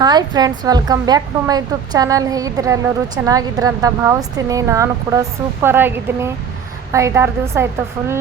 Hi friends welcome back to my YouTube channel ಹೇಗಿದ್ದೀರ ಎಲ್ಲರೂ ಚೆನ್ನಾಗಿದ್ದೀರಂತ ಭಾವಿಸ್ತೀನಿ. ನಾನು ಕೂಡ ಸೂಪರ್ ಆಗಿದ್ದೀನಿ. ಐದಾರು ದಿವಸ ಆಯಿತು ಫುಲ್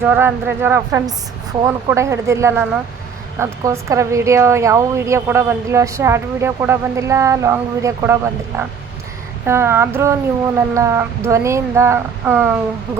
ಜ್ವರ ಅಂದರೆ ಜ್ವರ ಫ್ರೆಂಡ್ಸ್ ಫೋನ್ ಕೂಡ ಹಿಡ್ದಿಲ್ಲ ನಾನು. ಅದಕ್ಕೋಸ್ಕರ ವೀಡಿಯೋ ಯಾವ ವೀಡಿಯೋ ಕೂಡ ಬಂದಿಲ್ಲ. ಶಾರ್ಟ್ ವೀಡಿಯೋ ಕೂಡ ಬಂದಿಲ್ಲ ಲಾಂಗ್ ವೀಡಿಯೋ ಕೂಡ ಬಂದಿಲ್ಲ. ಆದರೂ ನೀವು ನನ್ನ ಧ್ವನಿಯಿಂದ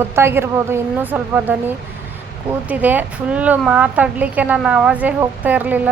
ಗೊತ್ತಾಗಿರ್ಬೋದು. ಇನ್ನೂ ಸ್ವಲ್ಪ ಧ್ವನಿ ಕೂತಿದೆ. ಫುಲ್ಲು ಮಾತಾಡಲಿಕ್ಕೆ ನನ್ನ ಆವಾಜೇ ಹೋಗ್ತಾ ಇರಲಿಲ್ಲ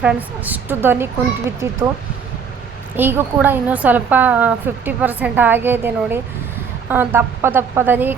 ಫ್ರೆಂಡ್ಸ್ ಅಷ್ಟು ಧ್ವನಿ ಕುಂತು ಬಿತ್ತಿತ್ತು ಈಗೂ ಕೂಡ ಇನ್ನೂ ಸ್ವಲ್ಪ ಫಿಫ್ಟಿ ಪರ್ಸೆಂಟ್ ಹಾಗೇ ಇದೆ ನೋಡಿ. ದಪ್ಪ ದಪ್ಪ ಧ್ವನಿ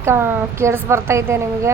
ಕೇಳಿಸ್ ಬರ್ತಾ ಇದೆ ನಿಮಗೆ.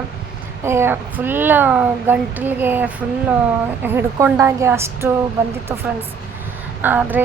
ಫುಲ್ ಗಂಟಲಿಗೆ ಫುಲ್ ಹಿಡ್ಕೊಂಡಾಗೆ ಅಷ್ಟು ಬಂದಿತ್ತು ಫ್ರೆಂಡ್ಸ್ ಆದರೆ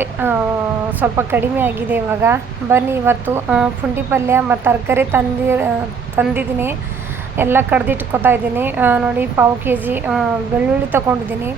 ಸ್ವಲ್ಪ ಕಡಿಮೆ ಆಗಿದೆ ಇವಾಗ. ಬನ್ನಿ ಇವತ್ತು ಪುಂಡಿ ಪಲ್ಯ ಮತ್ತು ತರಕಾರಿ ತಂದಿ ತಂದಿದ್ದೀನಿ. ಎಲ್ಲ ಕಡ್ದಿಟ್ಕೊತಾ ಇದ್ದೀನಿ. ನೋಡಿ, ಪಾವು ಕೆ ಜಿ ಬೆಳ್ಳುಳ್ಳಿ ತೊಗೊಂಡಿದ್ದೀನಿ.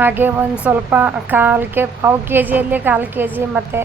ಹಾಗೆ ಒಂದು ಸ್ವಲ್ಪ ಕಾಲು ಕೆ, ಪಾವು ಕೆ ಜಿಯಲ್ಲಿ ಕಾಲು ಕೆ ಜಿ ಮತ್ತು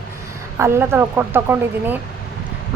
ಅಲ್ಲ ತೊಳ್ಕೊಂಡು ತೊಗೊಂಡಿದ್ದೀನಿ.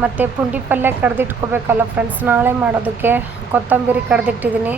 ಮತ್ತು ಪುಂಡಿ ಪಲ್ಯ ಕಡ್ದಿಟ್ಕೋಬೇಕಲ್ಲ ಫ್ರೆಂಡ್ಸ್ ನಾಳೆ ಮಾಡೋದಕ್ಕೆ. ಕೊತ್ತಂಬರಿ ಕಡ್ದಿಟ್ಟಿದ್ದೀನಿ.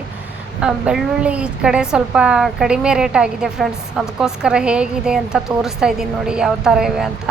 ಬೆಳ್ಳುಳ್ಳಿ ಈ ಕಡೆ ಸ್ವಲ್ಪ ಕಡಿಮೆ ರೇಟ್ ಆಗಿದೆ ಫ್ರೆಂಡ್ಸ್. ಅದಕ್ಕೋಸ್ಕರ ಹೇಗಿದೆ ಅಂತ ತೋರಿಸ್ತಾ ಇದ್ದೀನಿ ನೋಡಿ ಯಾವ ಥರ ಇವೆ ಅಂತ.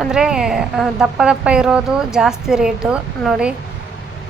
ಅಂದರೆ ದಪ್ಪ ದಪ್ಪ ಇರೋದು ಜಾಸ್ತಿ ರೇಟು. ನೋಡಿ,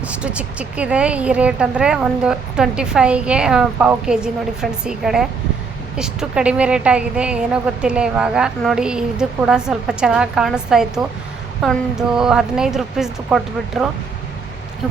ಇಷ್ಟು ಚಿಕ್ಕ ಚಿಕ್ಕಿದೆ. ಈ ರೇಟ್ ಅಂದರೆ ಒಂದು ಟ್ವೆಂಟಿ ಫೈವ್ಗೆ ಪಾವು ಕೆ ಜಿ ನೋಡಿ ಫ್ರೆಂಡ್ಸ್ ಈ ಕಡೆ. ಇಷ್ಟು ಕಡಿಮೆ ರೇಟ್ ಆಗಿದೆ, ಏನೋ ಗೊತ್ತಿಲ್ಲ ಇವಾಗ. ನೋಡಿ, ಇದು ಕೂಡ ಸ್ವಲ್ಪ ಚೆನ್ನಾಗಿ ಕಾಣಿಸ್ತಾ ಇತ್ತು. ಒಂದು ಹದಿನೈದು ರುಪೀಸ್ದು ಕೊಟ್ಬಿಟ್ರು.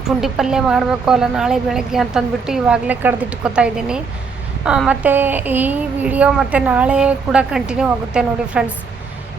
ಪುಂಡಿ ಪಲ್ಯ ಮಾಡಬೇಕು ಅಲ್ಲ, ನಾಳೆ ಬೆಳಗ್ಗೆ ಅಂತಂದ್ಬಿಟ್ಟು ಇವಾಗಲೇ ಕಡ್ದಿಟ್ಕೊತಾ ಇದ್ದೀನಿ. ಮತ್ತು ಈ ವಿಡಿಯೋ ಮತ್ತು ನಾಳೆ ಕೂಡ ಕಂಟಿನ್ಯೂ ಆಗುತ್ತೆ ನೋಡಿ ಫ್ರೆಂಡ್ಸ್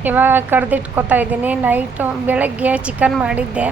ಇವಾಗ ಕಡ್ದಿಟ್ಕೊತಾ ಇದ್ದೀನಿ. ನೈಟು ಬೆಳಗ್ಗೆ ಚಿಕನ್ ಮಾಡಿದ್ದೆ.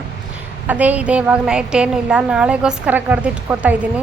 ಅದೇ ಇದೆ, ಇವಾಗ ನೈಟ್ ಏನೂ ಇಲ್ಲ. ನಾಳೆಗೋಸ್ಕರ ಕಡ್ದಿಟ್ಕೊತಾ ಇದ್ದೀನಿ.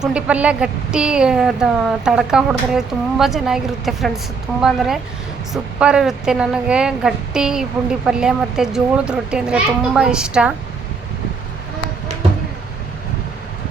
ಪುಂಡಿ ಪಲ್ಯ ಗಟ್ಟಿ ತಡಕ ಹೊಡೆದ್ರೆ ತುಂಬ ಚೆನ್ನಾಗಿರುತ್ತೆ ಫ್ರೆಂಡ್ಸ್ ತುಂಬ ಅಂದರೆ ಸೂಪರ್ ಇರುತ್ತೆ. ನನಗೆ ಗಟ್ಟಿ ಪುಂಡಿ ಪಲ್ಯ ಮತ್ತು ಜೋಳದ ರೊಟ್ಟಿ ಅಂದರೆ ತುಂಬ ಇಷ್ಟ.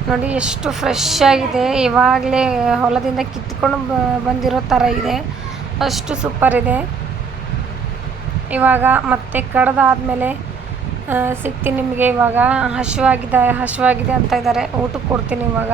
ನೋಡಿ ಎಷ್ಟು ಫ್ರೆಶ್ ಆಗಿದೆ. ಇವಾಗಲೇ ಹೊಲದಿಂದ ಕಿತ್ಕೊಂಡು ಬಂದಿರೋ ಥರ ಇದೆ. ಅಷ್ಟು ಸೂಪರ್ ಇದೆ. ಇವಾಗ ಮತ್ತೆ ಕಡ್ದಾದ್ಮೇಲೆ ಸಿಗ್ತೀನಿ ನಿಮಗೆ ಇವಾಗ. ಹಸಿವಾಗಿದೆ ಹಸಿವಾಗಿದೆ ಅಂತ ಇದ್ದಾರೆ ಊಟಕ್ಕೆ ಕೊಡ್ತೀನಿ ಇವಾಗ.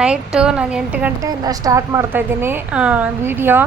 ನೈಟು ನಾನು ಎಂಟು ಗಂಟೆಯಿಂದ ಸ್ಟಾರ್ಟ್ ಮಾಡ್ತಾಯಿದ್ದೀನಿ ವಿಡಿಯೋ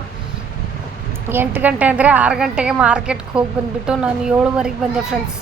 ಎಂಟು ಗಂಟೆ ಅಂದರೆ ಆರು ಗಂಟೆಗೆ ಮಾರ್ಕೆಟ್ಗೆ ಹೋಗಿ ಬಂದುಬಿಟ್ಟು ನಾನು ಏಳುವರೆಗೆ ಬಂದೆ ಫ್ರೆಂಡ್ಸ್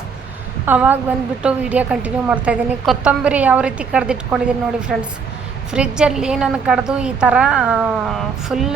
ಅವಾಗ ಬಂದುಬಿಟ್ಟು ವೀಡಿಯೋ ಕಂಟಿನ್ಯೂ ಮಾಡ್ತಾಯಿದ್ದೀನಿ ಕೊತ್ತಂಬರಿ ಯಾವ ರೀತಿ ಕಡ್ದಿಟ್ಕೊಂಡಿದ್ದೀನಿ ನೋಡಿ ಫ್ರೆಂಡ್ಸ್ ಫ್ರಿಜ್ಜಲ್ಲಿ ನಾನು ಕಡ್ದು ಈ ಥರ ಫುಲ್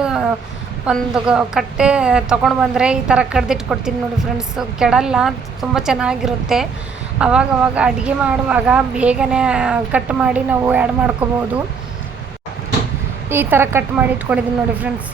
ಒಂದು ಕಟ್ಟೆ ತೊಗೊಂಡು ಬಂದರೆ ಈ ಥರ ಕಡ್ದಿಟ್ಕೊಡ್ತೀನಿ ನೋಡಿ ಫ್ರೆಂಡ್ಸ್ ಕೆಡಲ್ಲ, ತುಂಬ ಚೆನ್ನಾಗಿರುತ್ತೆ. ಅವಾಗ ಅವಾಗ ಅಡುಗೆ ಮಾಡುವಾಗ ಬೇಗನೆ ಕಟ್ ಮಾಡಿ ನಾವು ಆ್ಯಡ್ ಮಾಡ್ಕೋಬೋದು. ಈ ಥರ ಕಟ್ ಮಾಡಿ ಇಟ್ಕೊಂಡಿದ್ದೀನಿ ನೋಡಿ ಫ್ರೆಂಡ್ಸ್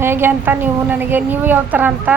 ಹೇಗೆ ಅಂತ ನೀವು ನನಗೆ, ನೀವು ಯಾವ ಥರ ಅಂತ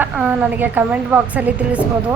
ನನಗೆ ಕಮೆಂಟ್ ಬಾಕ್ಸಲ್ಲಿ ತಿಳಿಸ್ಬೋದು.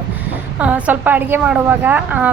ಸ್ವಲ್ಪ ಅಡುಗೆ ಮಾಡುವಾಗ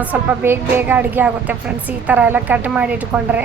ಸ್ವಲ್ಪ ಬೇಗ ಬೇಗ ಅಡುಗೆ ಆಗುತ್ತೆ ಫ್ರೆಂಡ್ಸ್ ಈ ಥರ ಎಲ್ಲ ಕಟ್ ಮಾಡಿ ಇಟ್ಕೊಂಡ್ರೆ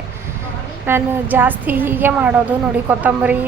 ನಾನು ಜಾಸ್ತಿ ಹೀಗೆ ಮಾಡೋದು ನೋಡಿ, ಕೊತ್ತಂಬರಿ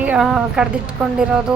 ಕಡ್ದಿಟ್ಕೊಂಡಿರೋದು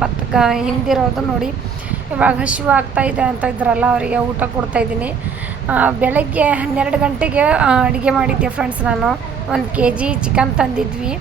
ಪತ್ ಹಿಂದಿರೋದು ನೋಡಿ. ಇವಾಗ ಹಸಿವು ಇದೆ ಅಂತ ಇದ್ರಲ್ಲ, ಅವರಿಗೆ ಊಟ ಕೊಡ್ತಾಯಿದ್ದೀನಿ ಬೆಳಗ್ಗೆ ಹನ್ನೆರಡು ಗಂಟೆಗೆ ಅಡುಗೆ ಮಾಡಿದ್ದೆ ಫ್ರೆಂಡ್ಸ್ ನಾನು. ಒಂದು ಕೆ ಜಿ ಚಿಕನ್ ತಂದಿದ್ವಿ.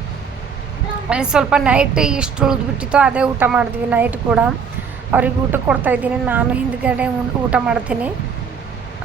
ಸ್ವಲ್ಪ ನೈಟ್ ಇಷ್ಟು ಉಳಿದ್ಬಿಟ್ಟಿತ್ತು ಅದೇ ಊಟ ಮಾಡಿದ್ವಿ ನೈಟ್ ಕೂಡ. ಅವ್ರಿಗೆ ಊಟ ಕೊಡ್ತಾ ಇದ್ದೀನಿ, ನಾನು ಹಿಂದ್ಗಡೆ ಊಟ ಮಾಡ್ತೀನಿ.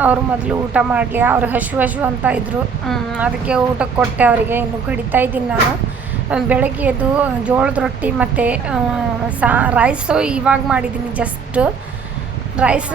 ಅವರು ಮೊದಲು ಊಟ ಮಾಡಲಿ, ಅವ್ರು ಹಶು ಹಶು ಅಂತ ಇದ್ದರು ಅದಕ್ಕೆ ಊಟ ಕೊಟ್ಟೆ ಅವರಿಗೆ, ಇನ್ನು ಕಡಿತಾ ಇದ್ದೀನಿ ನಾನು. ಬೆಳಗ್ಗೆ ಎದ್ದು, ಜೋಳದ ರೊಟ್ಟಿ ಮತ್ತು ಸಾ ರೈಸು ಇವಾಗ ಮಾಡಿದ್ದೀನಿ ಜಸ್ಟ್ ರೈಸ್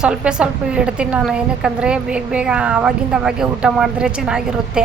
ಸ್ವಲ್ಪ ಸ್ವಲ್ಪ ಇಡ್ತೀನಿ ನಾನು. ಏನಕ್ಕಂದರೆ, ಬೇಗ ಬೇಗ ಆವಾಗಿಂದ ಅವಾಗೆ ಊಟ ಮಾಡಿದ್ರೆ ಚೆನ್ನಾಗಿರುತ್ತೆ.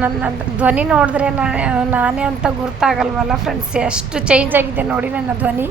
ನನ್ನ ಧ್ವನಿ ನೋಡಿದ್ರೆ ನಾನೇ ಅಂತ ಗುರ್ತಾಗಲ್ವಲ್ಲ ಫ್ರೆಂಡ್ಸ್ ಎಷ್ಟು ಚೇಂಜ್ ಆಗಿದೆ ನೋಡಿ ನನ್ನ ಧ್ವನಿ.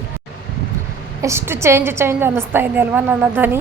ಎಷ್ಟು ಚೇಂಜ್ ಚೇಂಜ್ ಅನ್ನಿಸ್ತಾ ಇದೆ ಅಲ್ವಾ ನನ್ನ ಧ್ವನಿ?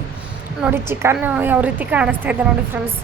ನೋಡಿ ಚಿಕನ್ ಯಾವ ರೀತಿ ಕಾಣಿಸ್ತಾ ಇದೆ ನೋಡಿ ಫ್ರೆಂಡ್ಸ್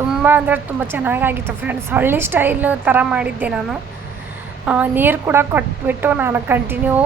ತುಂಬ ಅಂದರೆ ತುಂಬ ಚೆನ್ನಾಗಾಗಿತ್ತು ಫ್ರೆಂಡ್ಸ್ ಹಳ್ಳಿ ಸ್ಟೈಲ್ ಥರ ಮಾಡಿದ್ದೆ ನಾನು. ನೀರು ಕೂಡ ಕೊಟ್ಬಿಟ್ಟು ನಾನು ಕಂಟಿನ್ಯೂ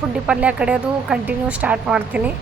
ಪುಂಡಿ ಪಲ್ಯ ಕಡಿಯೋದು ಕಂಟಿನ್ಯೂ ಸ್ಟಾರ್ಟ್ ಮಾಡ್ತೀನಿ.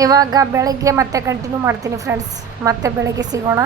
ಇವಾಗ ಬೆಳಗ್ಗೆ ಮತ್ತೆ ಕಂಟಿನ್ಯೂ ಮಾಡ್ತೀನಿ ಫ್ರೆಂಡ್ಸ್ ಮತ್ತೆ ಬೆಳಗ್ಗೆ ಸಿಗೋಣ.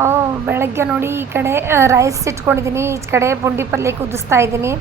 ಓ, ಬೆಳಗ್ಗೆ ನೋಡಿ ಈ ಕಡೆ ರೈಸ್ ಇಟ್ಕೊಂಡಿದ್ದೀನಿ ಈ ಕಡೆ ಪುಂಡಿ ಪಲ್ಯ ಕುದಿಸ್ತಾ ಇದ್ದೀನಿ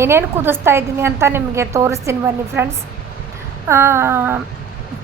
ಏನೇನು ಕುದಿಸ್ತಾ ಇದ್ದೀನಿ ಅಂತ ನಿಮಗೆ ತೋರಿಸ್ತೀನಿ ಬನ್ನಿ ಫ್ರೆಂಡ್ಸ್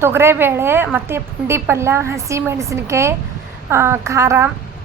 ತೊಗರೆಬೇಳೆ ಮತ್ತು ಪುಂಡಿ ಪಲ್ಯ, ಹಸಿ ಮೆಣಸಿನ್ಕಾಯಿ ಖಾರ,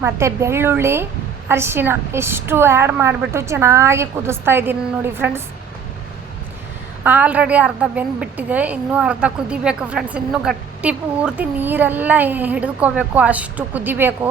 ಮತ್ತು ಬೆಳ್ಳುಳ್ಳಿ ಅರಿಶಿನ ಇಷ್ಟು ಆ್ಯಡ್ ಮಾಡಿಬಿಟ್ಟು ಚೆನ್ನಾಗಿ ಕುದಿಸ್ತಾ ಇದ್ದೀನಿ ನೋಡಿ ಫ್ರೆಂಡ್ಸ್ ಆಲ್ರೆಡಿ ಅರ್ಧ ಬೆಂದ್ಬಿಟ್ಟಿದೆ, ಇನ್ನೂ ಅರ್ಧ ಕುದಿಬೇಕು ಫ್ರೆಂಡ್ಸ್ ಇನ್ನೂ ಗಟ್ಟಿ ಪೂರ್ತಿ ನೀರೆಲ್ಲ ಹಿಡಿದುಕೋಬೇಕು ಅಷ್ಟು ಕುದಿಬೇಕು.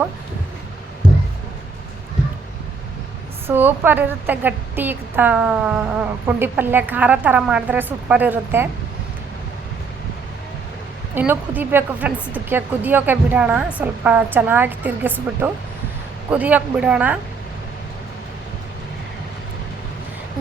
ಸೂಪರ್ ಇರುತ್ತೆ, ಗಟ್ಟಿ ಪುಂಡಿ ಪಲ್ಯ, ಖಾರ ಥರ ಮಾಡಿದ್ರೆ ಸೂಪರ್ ಇರುತ್ತೆ. ಇನ್ನೂ ಕುದಿಬೇಕು ಫ್ರೆಂಡ್ಸ್ ಇದಕ್ಕೆ ಕುದಿಯೋಕೆ ಬಿಡೋಣ, ಸ್ವಲ್ಪ ಚೆನ್ನಾಗಿ ತಿರುಗಿಸ್ಬಿಟ್ಟು ಕುದಿಯೋಕೆ ಬಿಡೋಣ.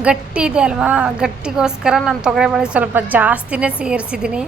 ಗಟ್ಟಿ ಇದೆ ಅಲ್ವಾ? ಗಟ್ಟಿಗೋಸ್ಕರ ನಾನು ತೊಗರಿಬೇಳೆ ಸ್ವಲ್ಪ ಜಾಸ್ತಿನೇ ಸೇರಿಸಿದ್ದೀನಿ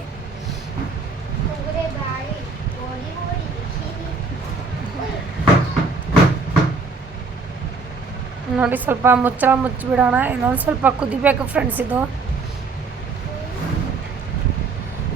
ನೋಡಿ ಸ್ವಲ್ಪ ಮುಚ್ಚಳ ಮುಚ್ಚಿಬಿಡೋಣ. ಇನ್ನೊಂದು ಸ್ವಲ್ಪ ಕುದಿಬೇಕು ಫ್ರೆಂಡ್ಸ್ ಇದು.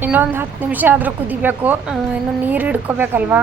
ಇನ್ನೊಂದು ಹತ್ತು ನಿಮಿಷ ಆದರೂ ಕುದಿಬೇಕು. ಇನ್ನು ನೀರು ಹಿಡ್ಕೋಬೇಕಲ್ವಾ?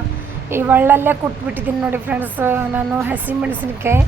ಈ ಒಳ್ಳಲ್ಲೇ ಕುಟ್ಬಿಟ್ಟಿದ್ದೀನಿ ನೋಡಿ ಫ್ರೆಂಡ್ಸ್ ನಾನು ಹಸಿಮೆಣಸಿನ್ಕಾಯಿ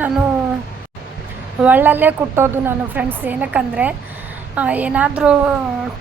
ನಾನು ಒಳ್ಳಲ್ಲೇ ಕುಟ್ಟೋದು ನಾನು ಫ್ರೆಂಡ್ಸ್ ಏನಕ್ಕಂದರೆ ಏನಾದರೂ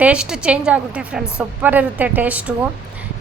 ಟೇಸ್ಟ್ ಚೇಂಜ್ ಆಗುತ್ತೆ ಫ್ರೆಂಡ್ಸ್ ಸೂಪರ್ ಇರುತ್ತೆ ಟೇಸ್ಟು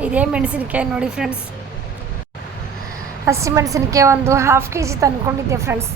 ಇದೇ ಮೆಣಸಿನ್ಕಾಯಿ ನೋಡಿ ಫ್ರೆಂಡ್ಸ್ ಹಸಿಮೆಣಸಿನ್ಕಾಯಿ ಒಂದು ಹಾಫ್ ಕೆ ಜಿ ತಂದ್ಕೊಂಡಿದ್ದೆ ಫ್ರೆಂಡ್ಸ್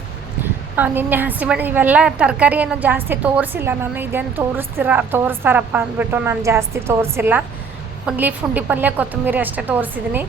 ನಿನ್ನೆ ಹಸಿಮೆಣ್ ಇವೆಲ್ಲ ತರಕಾರಿ ಏನು ಜಾಸ್ತಿ ತೋರಿಸಿಲ್ಲ ನಾನು, ಇದೇನು ತೋರಿಸ್ತೀರ, ತೋರಿಸ್ತಾರಪ್ಪ ಅಂದ್ಬಿಟ್ಟು ನಾನು ಜಾಸ್ತಿ ತೋರಿಸಿಲ್ಲ. ಓನ್ಲಿ ಹುಂಡಿ ಪಲ್ಯ, ಕೊತ್ತಂಬರಿ ಅಷ್ಟೇ ತೋರಿಸಿದ್ದೀನಿ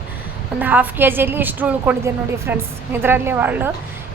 ಒಂದು ಹಾಫ್ ಕೆ ಜಿಯಲ್ಲಿ ಇಷ್ಟು ಉಳ್ಕೊಂಡಿದ್ದೆ ನೋಡಿ ಫ್ರೆಂಡ್ಸ್ ಇದರಲ್ಲೇ ಒಳ್ಳು.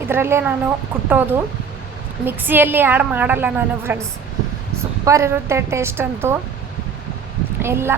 ಇದರಲ್ಲೇ ನಾನು ಕುಟ್ಟೋದು. ಮಿಕ್ಸಿಯಲ್ಲಿ ಆ್ಯಡ್ ಮಾಡಲ್ಲ ನಾನು ಫ್ರೆಂಡ್ಸ್. ಸೂಪರ್ ಇರುತ್ತೆ ಟೇಸ್ಟ್ ಅಂತೂ. ಎಲ್ಲ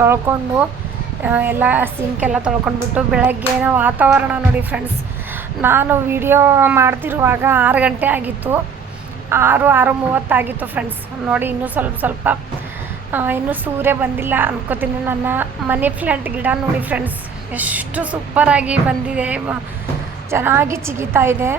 ತೊಳ್ಕೊಂಡು ಎಲ್ಲ ಸಿಂಕೆಲ್ಲ ತೊಳ್ಕೊಂಡ್ಬಿಟ್ಟು ಬೆಳಗ್ಗೆನ ವಾತಾವರಣ ನೋಡಿ ಫ್ರೆಂಡ್ಸ್. ನಾನು ವಿಡಿಯೋ ಮಾಡ್ತಿರುವಾಗ ಆರು ಗಂಟೆ ಆಗಿತ್ತು. ಆರು ಆರು ಮೂವತ್ತಾಗಿತ್ತು ಫ್ರೆಂಡ್ಸ್. ನೋಡಿ, ಇನ್ನೂ ಸ್ವಲ್ಪ ಸ್ವಲ್ಪ ಇನ್ನೂ ಸೂರ್ಯ ಬಂದಿಲ್ಲ ಅಂದ್ಕೋತೀನಿ ನನ್ನ ಮನಿ ಪ್ಲ್ಯಾಂಟ್ ಗಿಡ ನೋಡಿ ಫ್ರೆಂಡ್ಸ್. ಎಷ್ಟು ಸೂಪರಾಗಿ ಬಂದಿದೆ. ಚೆನ್ನಾಗಿ ಚಿಗಿತಾ ಇದೆ.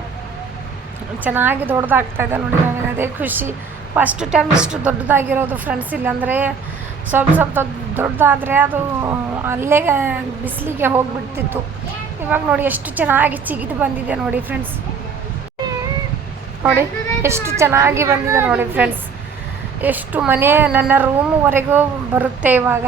ಚೆನ್ನಾಗಿ ದೊಡ್ಡದಾಗ್ತಾಯಿದೆ ನೋಡಿ ನನಗೆ ಅದೇ ಖುಷಿ. ಫಸ್ಟ್ ಟೈಮ್ ಇಷ್ಟು ದೊಡ್ಡದಾಗಿರೋದು ಫ್ರೆಂಡ್ಸ್ ಇಲ್ಲಾಂದರೆ ಸ್ವಲ್ಪ ಸ್ವಲ್ಪ ದೊಡ್ಡ ದೊಡ್ಡದಾದರೆ ಅದು ಅಲ್ಲೇ ಬಿಸಿಲಿಗೆ ಹೋಗಿಬಿಡ್ತಿತ್ತು. ಇವಾಗ ನೋಡಿ ಎಷ್ಟು ಚೆನ್ನಾಗಿ ಚಿಗಿದು ಬಂದಿದೆ ನೋಡಿ ಫ್ರೆಂಡ್ಸ್ ನೋಡಿ ಎಷ್ಟು ಚೆನ್ನಾಗಿ ಬಂದಿದೆ ನೋಡಿ ಫ್ರೆಂಡ್ಸ್ ಎಷ್ಟು ಮನೆ ನನ್ನ ರೂಮ್ವರೆಗೂ ಬರುತ್ತೆ ಇವಾಗ.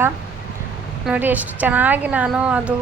ನೋಡಿ ಎಷ್ಟು ಚೆನ್ನಾಗಿ ನಾನು ಅದು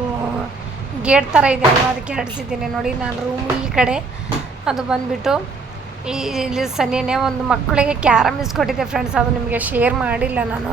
ಗೇಟ್ ಥರ ಇದೆ ಅದಕ್ಕೆ ಅಡಿಸಿದ್ದೀನಿ ನೋಡಿ, ನಾನು ರೂಮ್ ಈ ಕಡೆ. ಅದು ಬಂದುಬಿಟ್ಟು ಈ ಇಲ್ಲಿ ಸನಿನೇ ಒಂದು ಮಕ್ಕಳಿಗೆ ಕ್ಯಾರಮ್ ಇಸ್ಕೊಟ್ಟಿದ್ದೆ ಫ್ರೆಂಡ್ಸ್ ಅದು ನಿಮಗೆ ಶೇರ್ ಮಾಡಿಲ್ಲ ನಾನು.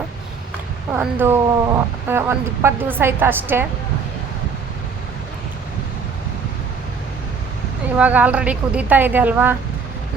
ಒಂದು ಒಂದು ಇಪ್ಪತ್ತು ದಿವಸ ಆಯ್ತು ಅಷ್ಟೇ. ಇವಾಗ ಆಲ್ರೆಡಿ ಕುದೀತಾ ಇದೆ ಅಲ್ವಾ?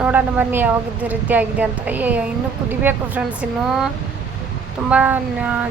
ನೋಡೋಣ ಬನ್ನಿ ಯಾವಾಗ ರೀತಿ ಆಗಿದೆ ಅಂತ. ಇನ್ನೂ ಕುದಿಬೇಕು ಫ್ರೆಂಡ್ಸ್ ಇನ್ನೂ ತುಂಬ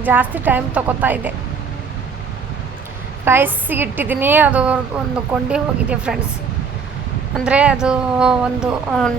ಜಾಸ್ತಿ ಟೈಮ್ ತಗೋತಾ ಇದೆ. ರೈಸಿಗೆ ಇಟ್ಟಿದ್ದೀನಿ ಅದು ಒಂದು ಕೊಂಡಿ ಹೋಗಿದೆ ಫ್ರೆಂಡ್ಸ್ ಅಂದರೆ ಅದು ಒಂದು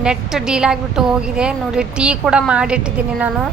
ನೆಟ್ ಡೀಲ್ ಆಗಿಬಿಟ್ಟು ಹೋಗಿದೆ. ನೋಡಿ ಟೀ ಕೂಡ ಮಾಡಿಟ್ಟಿದ್ದೀನಿ ನಾನು.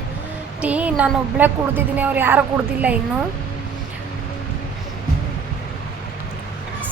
ಟೀ ನಾನು ಒಬ್ಬಳೇ ಕುಡ್ದಿದ್ದೀನಿ, ಅವ್ರು ಯಾರು ಕುಡ್ದಿಲ್ಲ ಇನ್ನು.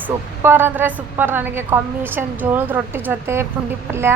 ಸೂಪರ್ ಅಂದರೆ ಸೂಪರ್ ನನಗೆ ಕಾಂಬಿನೇಷನ್ ಜೋಳದ ರೊಟ್ಟಿ ಜೊತೆ, ಪುಂಡಿ ಪಲ್ಯ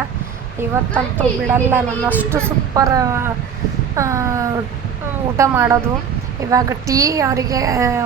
ಇವತ್ತಂತೂ ಬಿಡಲ್ಲ ನಾನು. ಅಷ್ಟು ಸೂಪರ್ ಊಟ ಮಾಡೋದು. ಇವಾಗ ಟೀ ಅವರಿಗೆ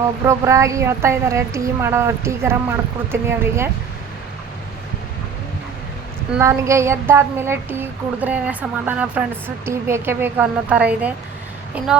ಒಬ್ರೊಬ್ಬರಾಗಿ ಹೇಳ್ತಾ ಇದ್ದಾರೆ ಟೀ ಮಾಡೋ ಟೀ ಗರಂ ಮಾಡಿಕೊಡ್ತೀನಿ ಅವರಿಗೆ. ನನಗೆ ಎದ್ದಾದ ಮೇಲೆ ಟೀ ಕುಡಿದ್ರೇ ಸಮಾಧಾನ ಫ್ರೆಂಡ್ಸ್ ಟೀ ಬೇಕೇ ಬೇಕು ಅನ್ನೋ ಥರ ಇದೆ. ಇನ್ನೂ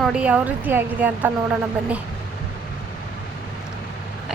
ನೋಡಿ ಯಾವ ರೀತಿ ಆಗಿದೆ ಅಂತ ನೋಡೋಣ ಬನ್ನಿ.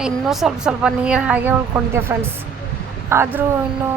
ಇನ್ನೂ ಸ್ವಲ್ಪ ಸ್ವಲ್ಪ ನೀರು ಹಾಗೆ ಉಳ್ಕೊಂಡಿದೆ ಫ್ರೆಂಡ್ಸ್ ಆದರೂ ಇನ್ನೂ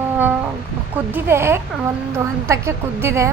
ಕುದ್ದಿದೆ, ಒಂದು ಹಂತಕ್ಕೆ ಕುದ್ದಿದೆ.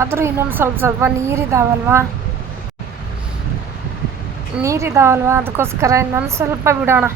ಆದರೂ ಇನ್ನೊಂದು ಸ್ವಲ್ಪ ಸ್ವಲ್ಪ ನೀರಿದಾವಲ್ವಾ ನೀರಿದಾವಲ್ವಾ ಅದಕ್ಕೋಸ್ಕರ ಇನ್ನೊಂದು ಸ್ವಲ್ಪ ಬಿಡೋಣ.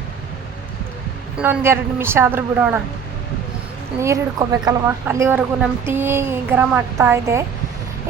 ಇನ್ನೊಂದು ಎರಡು ನಿಮಿಷ ಆದರೂ ಬಿಡೋಣ. ನೀರು ಹಿಡ್ಕೋಬೇಕಲ್ವ? ಅಲ್ಲಿವರೆಗೂ ನಮ್ಮ ಟೀ ಗರಮ್ ಇದೆ.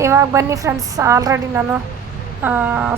ಇವಾಗ ಬನ್ನಿ ಫ್ರೆಂಡ್ಸ್ ಆಲ್ರೆಡಿ ನಾನು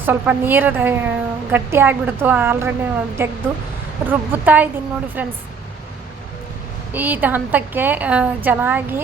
ಸ್ವಲ್ಪ ನೀರು ಗಟ್ಟಿ ಆಗಿಬಿಡ್ತು. ಆಲ್ರೆಡಿ ತೆಗೆದು ರುಬ್ಬುತ್ತಾ ಇದ್ದೀನಿ ನೋಡಿ ಫ್ರೆಂಡ್ಸ್ ಈ ಹಂತಕ್ಕೆ ಚೆನ್ನಾಗಿ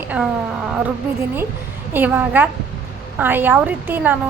ರುಬ್ಬಿದ್ದೀನಿ. ಇವಾಗ ಯಾವ ರೀತಿ ನಾನು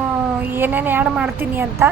ಏನೇನು ಆ್ಯಡ್ ಮಾಡ್ತೀನಿ ಅಂತ,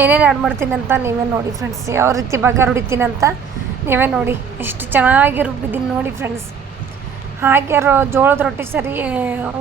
ಏನೇನು ಆ್ಯಡ್ ಮಾಡ್ತೀನಿ ಅಂತ ನೀವೇ ನೋಡಿ ಫ್ರೆಂಡ್ಸ್ ಯಾವ ರೀತಿ ಬಗಾರ್ ಹೊಡಿತೀನಿ ಅಂತ ನೀವೇ ನೋಡಿ, ಎಷ್ಟು ಚೆನ್ನಾಗಿ ರುಬ್ಬಿದ್ದೀನಿ ನೋಡಿ ಫ್ರೆಂಡ್ಸ್ ಹಾಗೆರೋ ಜೋಳದ ರೊಟ್ಟಿ ಸರಿ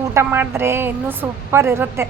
ಊಟ ಮಾಡಿದ್ರೆ ಇನ್ನೂ ಸೂಪರ್ ಇರುತ್ತೆ.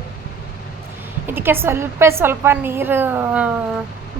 ಇದಕ್ಕೆ ಸ್ವಲ್ಪ ಸ್ವಲ್ಪ ನೀರು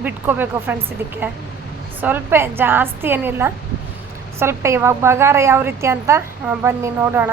ಬಿಟ್ಕೋಬೇಕು ಫ್ರೆಂಡ್ಸ್ ಇದಕ್ಕೆ. ಸ್ವಲ್ಪ ಜಾಸ್ತಿ ಏನಿಲ್ಲ. ಸ್ವಲ್ಪ ಇವಾಗ ಬಗಾರ ಯಾವ ರೀತಿ ಅಂತ ಬನ್ನಿ ನೋಡೋಣ.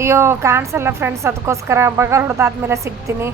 ಅಯ್ಯೋ, ಕಾಣಿಸಲ್ಲ ಫ್ರೆಂಡ್ಸ್ ಅದಕ್ಕೋಸ್ಕರ ಬಗಾರ ಹೊಡೆದಾದ್ಮೇಲೆ ಸಿಗ್ತೀನಿ.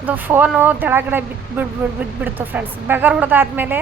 ಅದು ಫೋನು ತೆಳಗಡೆ ಬಿಟ್ಟು ಬಿಟ್ಟು ಬಿಟ್ಬಿಡ್ತು ಬಿಡ್ತು ಫ್ರೆಂಡ್ಸ್ ಬಗಾರ ಹೊಡೆದಾದ್ಮೇಲೆ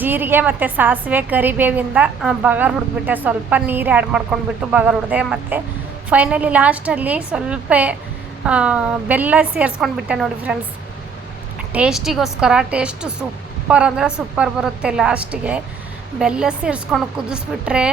ಜೀರಿಗೆ ಮತ್ತು ಸಾಸಿವೆ, ಕರಿಬೇವಿಂದ ಬಗಾರ್ ಹುರಿದ್ಬಿಟ್ಟೆ. ಸ್ವಲ್ಪ ನೀರು ಆ್ಯಡ್ ಮಾಡ್ಕೊಂಡ್ಬಿಟ್ಟು ಬಗಾರ್ ಹುಡ್ದೆ ಮತ್ತು ಫೈನಲಿ ಲಾಸ್ಟಲ್ಲಿ ಸ್ವಲ್ಪ ಬೆಲ್ಲ ಸೇರಿಸ್ಕೊಂಡ್ಬಿಟ್ಟೆ ನೋಡಿ ಫ್ರೆಂಡ್ಸ್ ಟೇಸ್ಟಿಗೋಸ್ಕರ ಟೇಸ್ಟು ಸೂಪರ್ ಅಂದರೆ ಸೂಪರ್ ಬರುತ್ತೆ ಲಾಸ್ಟಿಗೆ ಬೆಲ್ಲ ಸೇರಿಸ್ಕೊಂಡು ಕುದಿಸ್ಬಿಟ್ರೆ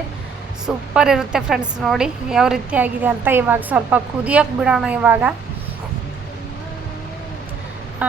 ಸೂಪರ್ ಇರುತ್ತೆ ಫ್ರೆಂಡ್ಸ್ ನೋಡಿ ಯಾವ ರೀತಿ ಆಗಿದೆ ಅಂತ ಇವಾಗ ಸ್ವಲ್ಪ ಕುದಿಯೋಕೆ ಬಿಡೋಣ ಇವಾಗ.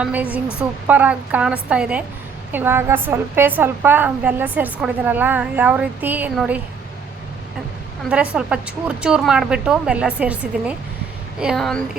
ಅಮೇಝಿಂಗ್ ಸೂಪರಾಗಿ ಕಾಣಿಸ್ತಾ ಇದೆ. ಇವಾಗ ಸ್ವಲ್ಪ ಸ್ವಲ್ಪ ಬೆಲ್ಲ ಸೇರಿಸ್ಕೊಂಡಿದ್ದೀನಲ್ಲ ಯಾವ ರೀತಿ ನೋಡಿ. ಅಂದರೆ ಸ್ವಲ್ಪ ಚೂರು ಚೂರು ಮಾಡಿಬಿಟ್ಟು ಬೆಲ್ಲ ಸೇರಿಸಿದ್ದೀನಿ.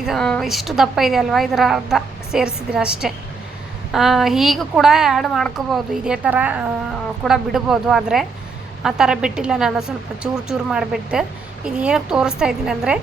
ಇದು, ಇಷ್ಟು ದಪ್ಪ ಇದೆ ಅಲ್ವಾ, ಇದರ ಅರ್ಧ ಸೇರಿಸಿದ್ದೀನಿ ಅಷ್ಟೇ. ಈಗ ಕೂಡ ಆ್ಯಡ್ ಮಾಡ್ಕೋಬೋದು, ಇದೇ ಥರ ಕೂಡ ಬಿಡ್ಬೋದು, ಆದರೆ ಆ ಥರ ಬಿಟ್ಟಿಲ್ಲ ನಾನು, ಸ್ವಲ್ಪ ಚೂರು ಚೂರು ಮಾಡಿಬಿಟ್ಟು. ಇದು ಏನಕ್ಕೆ ತೋರಿಸ್ತಾ ಇದ್ದೀನಿ ಅಂದರೆ,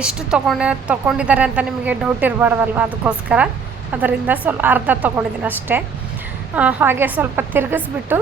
ಎಷ್ಟು ತೊಗೊಂಡು, ತೊಗೊಂಡಿದ್ದಾರೆ ಅಂತ ನಿಮಗೆ ಡೌಟ್ ಇರಬಾರ್ದಲ್ವ, ಅದಕ್ಕೋಸ್ಕರ. ಅದರಿಂದ ಸ್ವಲ್ಪ ಅರ್ಧ ತೊಗೊಂಡಿದ್ದೀನಿ ಅಷ್ಟೇ. ಹಾಗೆ ಸ್ವಲ್ಪ ತಿರುಗಿಸ್ಬಿಟ್ಟು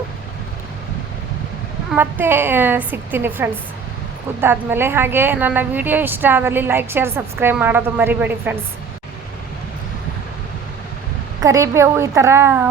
ಮತ್ತೆ ಸಿಗ್ತೀನಿ ಫ್ರೆಂಡ್ಸ್ ಕುದ್ದಾದ್ಮೇಲೆ ಹಾಗೆ ನನ್ನ ವಿಡಿಯೋ ಇಷ್ಟ ಆದಲ್ಲಿ ಲೈಕ್ ಶೇರ್ ಸಬ್ಸ್ಕ್ರೈಬ್ ಮಾಡೋದು ಮರಿಬೇಡಿ ಫ್ರೆಂಡ್ಸ್ ಕರಿಬೇವು ಈ ಥರ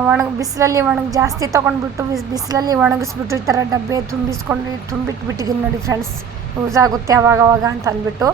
ಒಣಗಿ, ಬಿಸಿಲಲ್ಲಿ ಒಣಗಿ, ಜಾಸ್ತಿ ತೊಗೊಂಡ್ಬಿಟ್ಟು ಬಿಸ್, ಬಿಸಿಲಲ್ಲಿ ಒಣಗಿಸ್ಬಿಟ್ಟು ಈ ಥರ ಡಬ್ಬೆ ತುಂಬಿಸ್ಕೊಂಡು ತುಂಬಿಟ್ಬಿಟ್ಟಿದ್ದೀನಿ ನೋಡಿ ಫ್ರೆಂಡ್ಸ್ ಯೂಸ್ ಆಗುತ್ತೆ ಅವಾಗ ಅವಾಗ ಅಂತ ಅಂದ್ಬಿಟ್ಟು.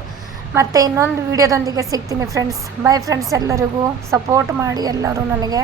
ಮತ್ತು ಇನ್ನೊಂದು ವೀಡಿಯೋದೊಂದಿಗೆ ಸಿಗ್ತೀನಿ ಫ್ರೆಂಡ್ಸ್ ಬಾಯ್ ಫ್ರೆಂಡ್ಸ್ ಎಲ್ಲರಿಗೂ. ಸಪೋರ್ಟ್ ಮಾಡಿ ಎಲ್ಲರೂ ನನಗೆ.